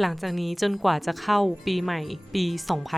หลังจากนี้จนกว่าจะเข้าปีใหม่ปี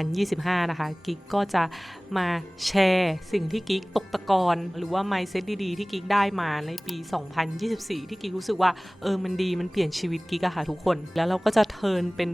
2025 นะคะ กิ๊กก็จะมาแชร์สิ่งที่กิ๊กตกตะกอนหรือว่า mindset ดีๆ ที่กิ๊กได้มาในปี 2024 ที่กิ๊กรู้สึกว่าเออมันดีมันเปลี่ยนชีวิตกิ๊กอะค่ะทุกคน แล้วเราก็จะเทินเป็น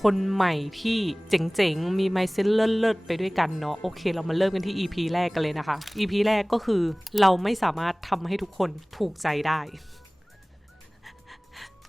คนใหม่ที่เจ๋งๆ มี mindset เลิศๆไปด้วยกันเนาะโอเคเรามาเริ่มกันที่ EP แรกกันเลยนะคะ EP แรกก็คือเราไม่สามารถทำให้ทุกคนถูกใจได้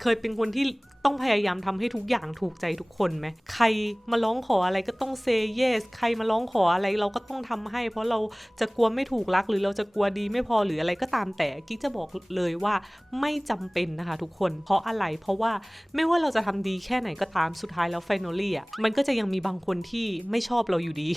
เคยเป็นคนที่ต้องพยายามทำให้ทุกอย่างถูกใจทุกคนไหมใครมาร้องขออะไรก็ต้อง say yes ใครมาร้องขออะไรเราก็ต้องทำให้ เพราะเราจะกลัวไม่ถูกรักหรือเราจะกลัวดีไม่พอหรืออะไรก็ตามแต่กิ๊กจะบอกเลยว่าไม่จำเป็นนะคะทุกคน เพราะอะไรเพราะว่าไม่ว่าเราจะทำดีแค่ไหนก็ตามสุดท้ายแล้ว finally อะมันก็จะยังมีบางคนที่ไม่ชอบเราอยู่ดี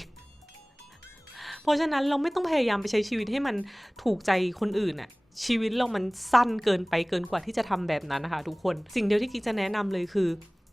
เพราะฉะนั้นเราไม่ต้องพยายามไปใช้ชีวิตให้มันถูกใจคนอื่นอะชีวิตเรามันสั้นเกินไปเกินกว่าที่จะทำแบบนั้นนะคะทุกคนสิ่งเดียวที่กิ๊กจะแนะนำเลยคือ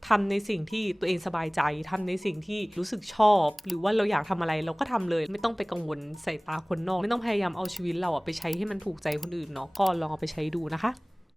ทำในสิ่งที่ตัวเองสบายใจทำในสิ่งที่รู้สึกชอบ หรือว่าเราอยากทำอะไรเราก็ทำเลย ไม่ต้องไปกังวลใส่ตาคนนอก ไม่ต้องพยายามเอาชีวิตเราอะไปใช้ให้มันถูกใจคนอื่นเนาะก็ลองเอาไปใช้ดูนะคะ